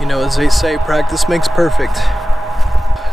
You know, as they say, practice makes perfect.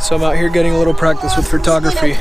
So I'm out here getting a little practice with photography.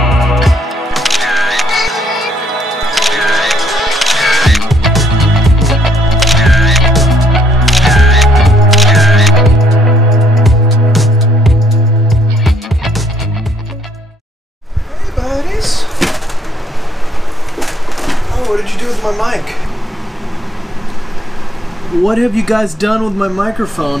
What have you guys done with my microphone?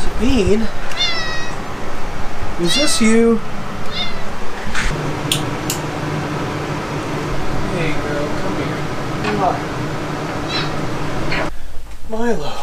Sabine? Is this you? Hey girl, come here. Come. Milo.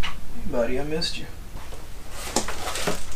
Hey buddy, I missed you.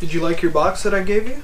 Did you like your box that I gave you?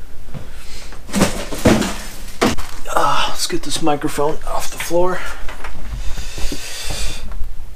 Ah, let's get this microphone off the floor.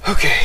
Okay.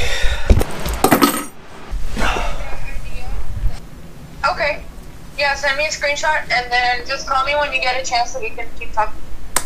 Yeah, send me a screenshot and then just call me when you get a chance so we can keep talking.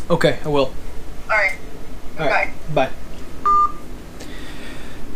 Okay, I will. Alright. All right. Bye. Bye.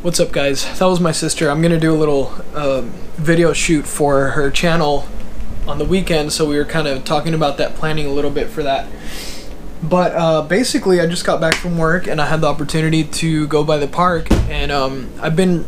What's up, guys? That was my sister. I'm gonna do a little um, video shoot for her channel on the weekend, so we were kind of talking about that, planning a little bit for that. But uh, basically, I just got back from work and I had the opportunity to go by the park, and um, I've been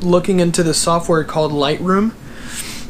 looking into this software called Lightroom.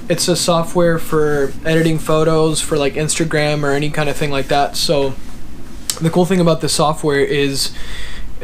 It's a software for editing photos for like Instagram or any kind of thing like that. So the cool thing about this software is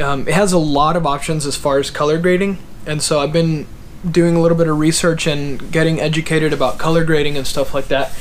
um, it has a lot of options as far as color grading. And so i've been doing a little bit of research and getting educated about color grading and stuff like that.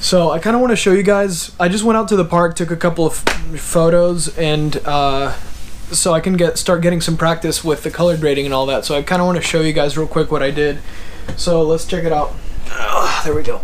So i kind of want to show you guys i just went out to the park took a couple of photos and uh, so i can get start getting some practice with the color grading and all that. So i kind of want to show you guys real quick what i did. So let's check it out Ah, there we go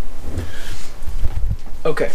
okay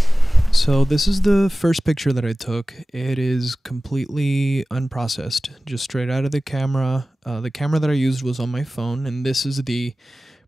so this is the first picture that I took. It is completely unprocessed, just straight out of the camera. Uh, the camera that I used was on my phone, and this is the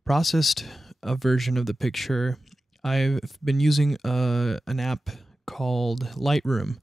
processed uh, version of the picture. I've been using uh, an app called Lightroom.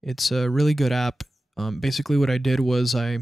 It's a really good app. Um, basically, what I did was I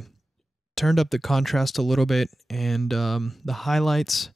turned up the contrast a little bit and um, the highlights,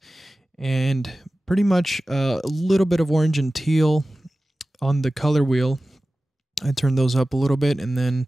and pretty much a little bit of orange and teal on the color wheel. I turned those up a little bit, and then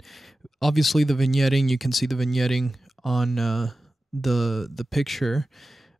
obviously the vignetting. You can see the vignetting on uh, the the picture.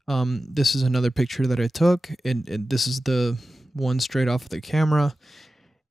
Um, this is another picture that I took, and, and this is the one straight off of the camera.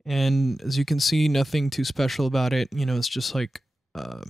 And as you can see, nothing too special about it. You know, it's just like uh,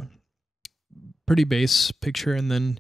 pretty base picture, and then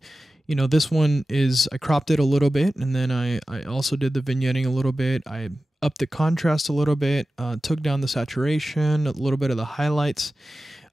you know this one is I cropped it a little bit, and then I I also did the vignetting a little bit. I upped the contrast a little bit, uh, took down the saturation, a little bit of the highlights.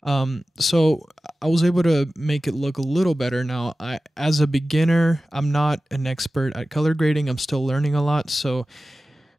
Um, so I was able to make it look a little better. Now, I, as a beginner, I'm not an expert at color grading. I'm still learning a lot. So,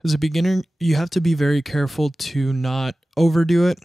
as a beginner, you have to be very careful to not overdo it.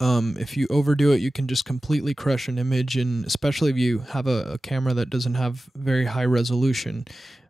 Um, if you overdo it, you can just completely crush an image, and especially if you have a, a camera that doesn't have very high resolution.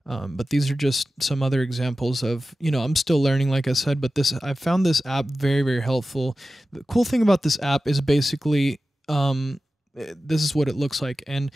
Um, but these are just some other examples of, you know, I'm still learning, like I said, but this, I found this app very, very helpful. The cool thing about this app is basically, um, this is what it looks like. And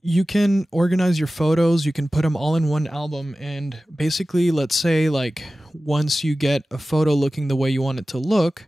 you can organize your photos, you can put them all in one album. And basically, let's say, like, once you get a photo looking the way you want it to look,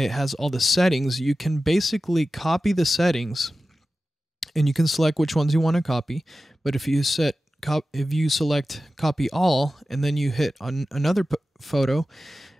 it has all the settings, you can basically copy the settings and you can select which ones you want to copy. But if you set if you select copy all and then you hit on another photo,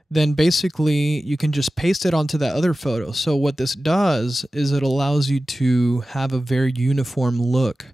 then basically you can just paste it onto that other photo. So what this does is it allows you to have a very uniform look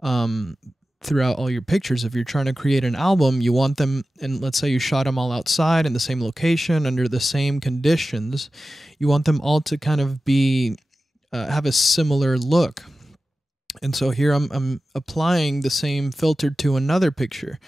um, throughout all your pictures. If you're trying to create an album, you want them, and let's say you shot them all outside in the same location under the same conditions, you want them all to kind of be uh, have a similar look. And so here I'm, I'm applying the same filter to another picture.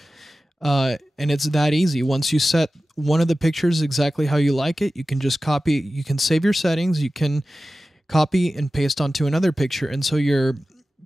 Uh, and it's that easy. Once you set one of the pictures exactly how you like it, you can just copy, you can save your settings, you can copy and paste onto another picture. And so your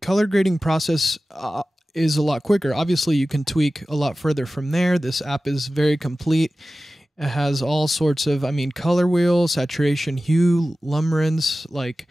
color grading process uh, is a lot quicker. Obviously, you can tweak a lot further from there. This app is very complete. It has all sorts of, I mean, color wheel, saturation, hue, luminance, like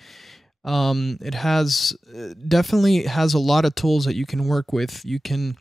um, it has uh, definitely has a lot of tools that you can work with. You can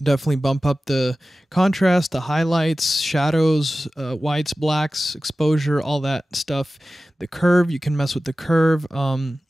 definitely bump up the contrast, the highlights, shadows, uh, whites, blacks, exposure, all that stuff. The curve, you can mess with the curve. Um,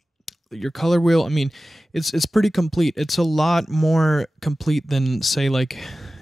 your color wheel. I mean, it's it's pretty complete. It's a lot more complete than say like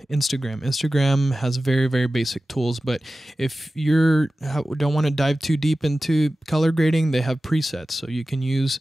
Instagram. Instagram has very very basic tools, but if you're don't want to dive too deep into color grading, they have presets, so you can use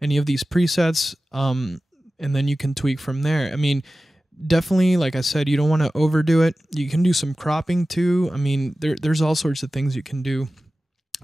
any of these presets, um, and then you can tweak from there. I mean, definitely, like I said, you don't want to overdo it. You can do some cropping too. I mean, there there's all sorts of things you can do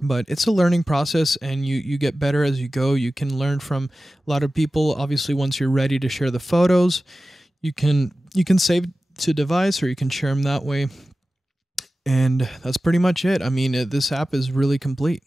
but it's a learning process and you you get better as you go. You can learn from a lot of people. Obviously once you're ready to share the photos you can you can save to device or you can share them that way. And that's pretty much it. I mean it, this app is really complete.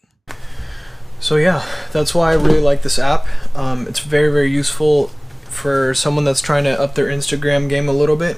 So yeah that's why i really like this app. Um, it's very very useful for someone that's trying to up their instagram game a little bit.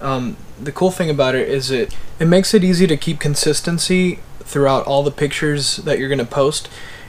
Um, the cool thing about it is it it makes it easy to keep consistency throughout all the pictures that you're going to post.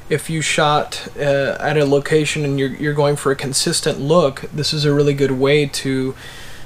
If you shot uh, at a location and you're, you're going for a consistent look, this is a really good way to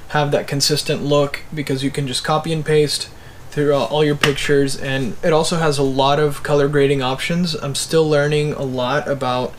have that consistent look because you can just copy and paste throughout all your pictures and it also has a lot of color grading options. I'm still learning a lot about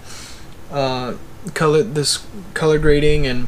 uh, color this color grading and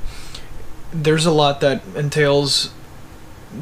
there's a lot that entails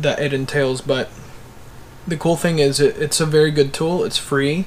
that it entails but the cool thing is it, it's a very good tool. It's free,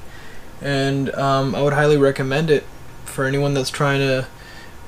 and um, I would highly recommend it for anyone that's trying to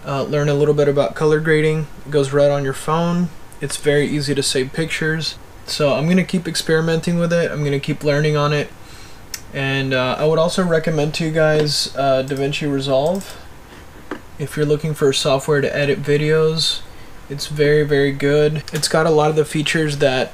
uh, learn a little bit about color grading. It goes right on your phone. It's very easy to save pictures. So I'm gonna keep experimenting with it. I'm gonna keep learning on it, and uh, I would also recommend to you guys uh, DaVinci Resolve. If you're looking for software to edit videos, it's very very good. It's got a lot of the features that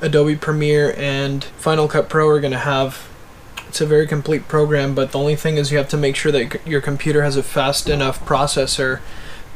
Adobe Premiere and Final Cut Pro are going to have. It's a very complete program, but the only thing is you have to make sure that your computer has a fast enough processor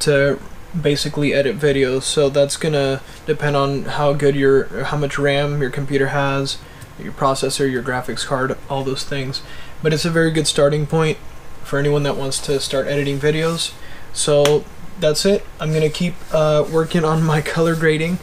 to basically edit videos. So that's going to depend on how good your, how much RAM your computer has, your processor, your graphics card, all those things. But it's a very good starting point for anyone that wants to start editing videos. So that's it. I'm going to keep uh, working on my color grading.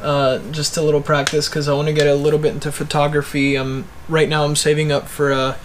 Uh, just a little practice because I want to get a little bit into photography. Um, right now I'm saving up for a,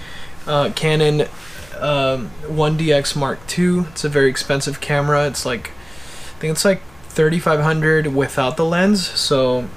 a Canon um, 1DX Mark II. It's a very expensive camera. It's like I think it's like 3500 without the lens. So,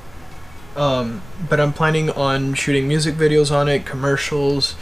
um, but I'm planning on shooting music videos on it, commercials,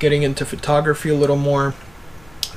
getting into photography a little more.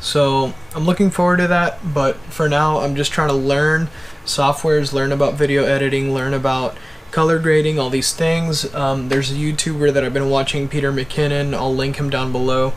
So I'm looking forward to that. But for now, I'm just trying to learn softwares, learn about video editing, learn about color grading, all these things. Um, there's a YouTuber that I've been watching, Peter McKinnon. I'll link him down below.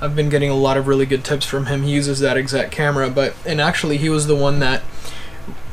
I've been getting a lot of really good tips from him. He uses that exact camera, but and actually he was the one that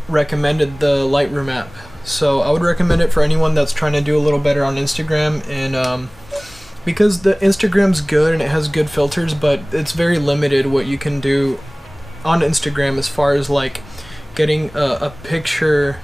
recommended the Lightroom app. So I would recommend it for anyone that's trying to do a little better on Instagram and um, because the Instagram's good and it has good filters, but it's very limited what you can do on Instagram as far as like getting a, a picture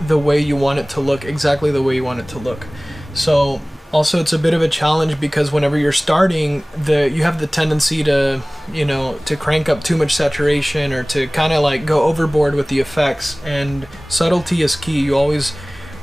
the way you want it to look, exactly the way you want it to look. So also it's a bit of a challenge because whenever you're starting the you have the tendency to you know to crank up too much saturation or to kind of like go overboard with the effects and subtlety is key you always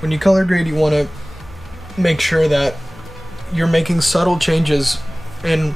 when you color grade you want to make sure that you're making subtle changes and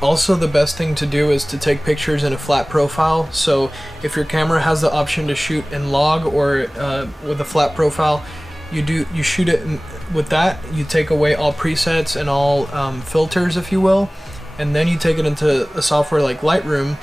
also, the best thing to do is to take pictures in a flat profile. So if your camera has the option to shoot in log or uh, with a flat profile, you do you shoot it with that. You take away all presets and all um, filters, if you will, and then you take it into a software like Lightroom,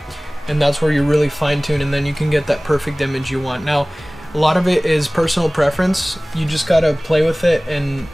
and that's where you really fine tune, and then you can get that perfect image you want. Now, a lot of it is personal preference. You just gotta play with it and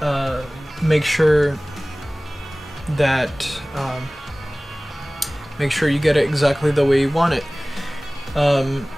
uh, make sure that um, make sure you get it exactly the way you want it. Um,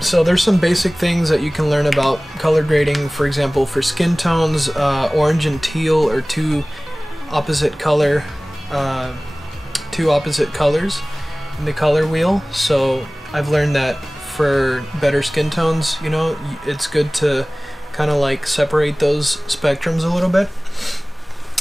so there's some basic things that you can learn about color grading. For example, for skin tones, uh, orange and teal are two opposite color, uh, two opposite colors in the color wheel. So I've learned that for better skin tones, you know, it's good to kind of like separate those spectrums a little bit.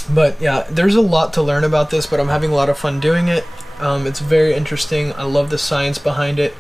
But yeah, there's a lot to learn about this, but I'm having a lot of fun doing it. Um, it's very interesting. I love the science behind it.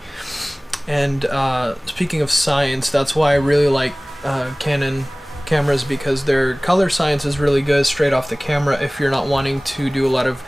And uh, speaking of science, that's why I really like uh, Canon cameras because their color science is really good straight off the camera if you're not wanting to do a lot of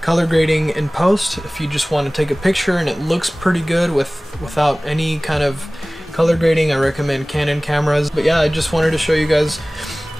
color grading in post if you just want to take a picture and it looks pretty good with without any kind of color grading I recommend Canon cameras. But yeah I just wanted to show you guys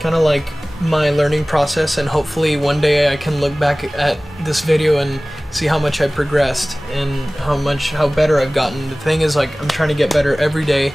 kind of like my learning process and hopefully one day I can look back at this video and see how much I progressed and how much how better I've gotten. The thing is like I'm trying to get better every day.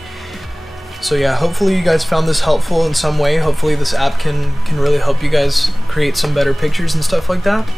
So yeah hopefully you guys found this helpful in some way. Hopefully this app can can really help you guys create some better pictures and stuff like that.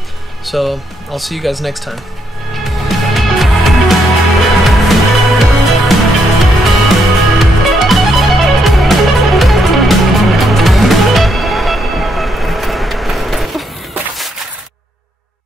So I'll see you guys next time.